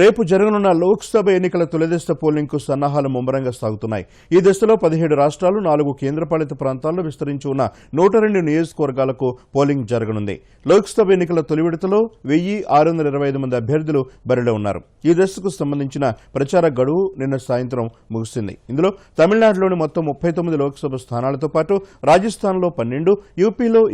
రేపు జరగనున్న లోక్సభ ఎన్నికల తొలిదశ పోలింగ్కు సన్నాహాలు ముమ్మరంగా సాగుతున్నాయి. ఈ దశలో పదిహేడు రాష్ట్రాలు నాలుగు కేంద్రపాలిత ప్రాంతాల్లో విస్తరించి ఉన్న నూట రెండు నియోజకవర్గాలకు పోలింగ్ జరగనుంది. లోక్సభ ఎన్నికల తొలి విడతలో వెయ్యి ఆరు వందల ఇరవై ఐదు మంది అభ్యర్థులు బరిలో ఉన్నారు. ఈ దశకు సంబంధించిన ప్రచార గడువు నిన్న సాయంత్రం ముగిసింది. ఇందులో తమిళనాడులోని మొత్తం ముప్పై తొమ్మిది లోక్సభ స్థానాలతో పాటు రాజస్థాన్లో పన్నెండు యూపీలో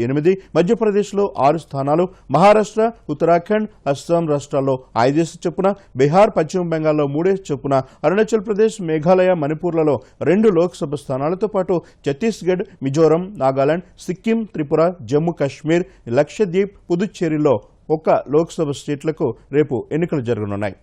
ఎనిమిది మధ్యప్రదేశ్లో ఆరు స్థానాలు మహారాష్ట్ర ఉత్తరాఖండ్ అస్సాం రాష్ట్రాల్లో ఐదేసి చొప్పున బీహార్ పశ్చిమ బెంగాల్లో మూడే చొప్పున అరుణాచల్ ప్రదేశ్ మేఘాలయ మణిపూర్లలో రెండు లోక్సభ స్థానాలతో పాటు ఛత్తీస్గఢ్ మిజోరం నాగాలాండ్ సిక్కిం త్రిపుర జమ్మూ కాశ్మీర్ లక్షద్వీప్ పుదుచ్చేరిలో ఒక్క లోక్సభ సీట్లకు రేపు ఎన్నికలు జరగనున్నాయి.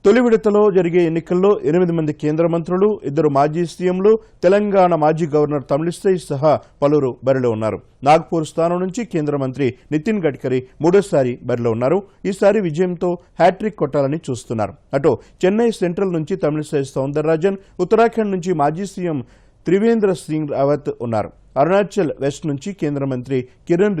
తొలి విడతలో జరిగే ఎన్నికల్లో ఎనిమిది మంది కేంద్ర మంత్రులు ఇద్దరు మాజీ సీఎంలు తెలంగాణ మాజీ గవర్నర్ తమిళిసై సహా పలువురు బరిలో ఉన్నారు. నాగ్పూర్ స్థానం నుంచి కేంద్ర మంత్రి నితిన్ గడ్కరీ మూడోసారి బరిలో ఉన్నారు. ఈసారి విజయంతో హ్యాట్రిక్ కొట్టాలని చూస్తున్నారు. అటు చెన్నై సెంట్రల్ నుంచి తమిళిసై సౌందరరాజన్ ఉత్తరాఖండ్ నుంచి మాజీ సీఎం త్రివేంద్ర సింగ్ రావత్ ఉన్నారు. అరుణాచల్ వెస్ట్ నుంచి కేంద్ర మంత్రి కిరణ్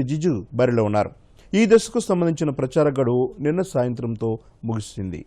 రిజిజు బరిలో ఉన్నారు. ఈ దశకు సంబంధించిన ప్రచార గడువు నిన్న సాయంత్రంతో ముగిసింది.